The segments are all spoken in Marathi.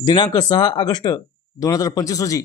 दिनांक सहा ऑगस्ट दोन हजार पंचवीस रोजी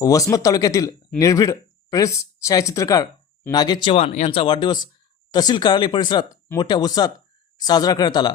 वसमत तालुक्यातील निर्भीड प्रेस छायाचित्रकार नागेश चव्हाण यांचा वाढदिवस तहसील कार्यालय परिसरात मोठ्या उत्साहात साजरा करण्यात आला.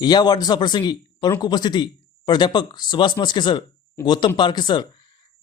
या वाढदिवसाप्रसंगी प्रमुख उपस्थिती प्राध्यापक Subhash Maske sir Gautam Parkhe sir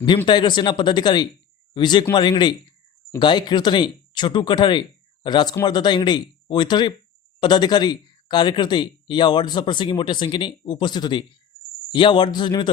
Bhim tiger Sena पदाधिकारी विजयकुमार इंगडे गायक कीर्तने छोटू कठारे राजकुमार दादा इंगडे व इतर पदाधिकारी कार्यकर्ते या वाढदिवसाप्रसंगी मोठ्या संख्येने उपस्थित होते. या वाढदिवसानिमित्त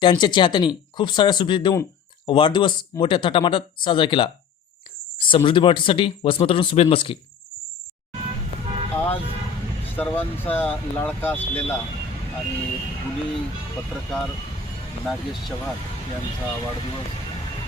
त्यांच्या चाहत्यांनी खूप साऱ्या शुभेच्छा देऊन वाढदिवस मोठ्या थाटामाटात साजरा केला. समृद्धी मराठीसाठी वसमतरून सुभेद मस्के. आज सर्वांचा लाडका असलेला आणि मुली पत्रकार नागेश चव्हाण यांचा वाढदिवस.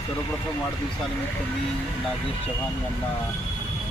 सर्वप्रथम वाढदिवसानिमित्त मी नागेश चव्हाण यांना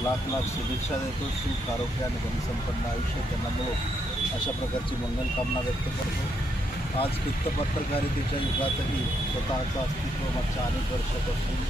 लाख लाख शुभेच्छा देतो. सुख आरोग्य आणि धनसंपन्न आयुष्य त्यांना मिळो. अशा प्रकारची मंगलकामना व्यक्त करतो. आज पित्त पत्रकारितेच्या युगातही स्वतःचं अस्तित्व मागच्या अनेक वर्षापासून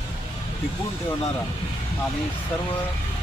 टिकून ठेवणारा आणि सर्व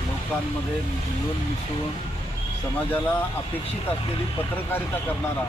लोकांमध्ये मिळून मिसळून समाजाला अपेक्षित असलेली पत्रकारिता करणारा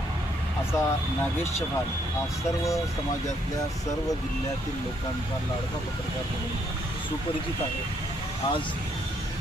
असा नागेश चव्हाण हा सर्व समाजातल्या सर्व जिल्ह्यातील लोकांचा लाडका पत्रकार म्हणून सुपरिचित आहे. आज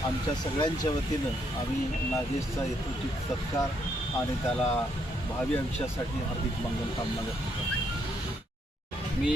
आमच्या सगळ्यांच्या वतीनं आम्ही नागेशचा यथोचित सत्कार आणि त्याला भावी आयुष्यासाठी हार्दिक मंगलकामना व्यक्त करतो. मी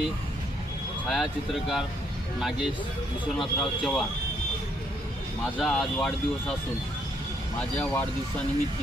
छायाचित्रकार नागेश विश्वनाथराव चव्हाण. माझा आज वाढदिवस असून माझ्या वाढदिवसानिमित्त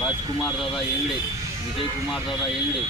राजकुमार दादा येंगडे विजयकुमारदादा येंगडे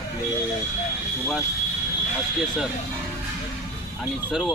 आपले सुभाष हस्के सर आणि सर्व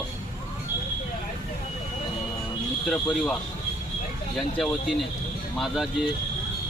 मित्रपरिवार यांच्या वतीने माझा जे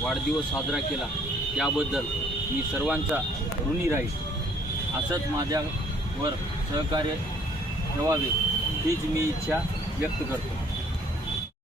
वाढदिवस साजरा केला त्याबद्दल मी सर्वांचा ऋणी राहील. असंच माझ्यावर सहकार्य ठेवावे हीच मी इच्छा व्यक्त करतो.